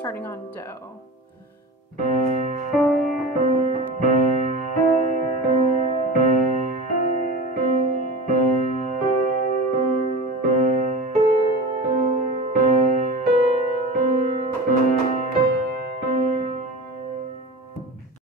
starting on Do.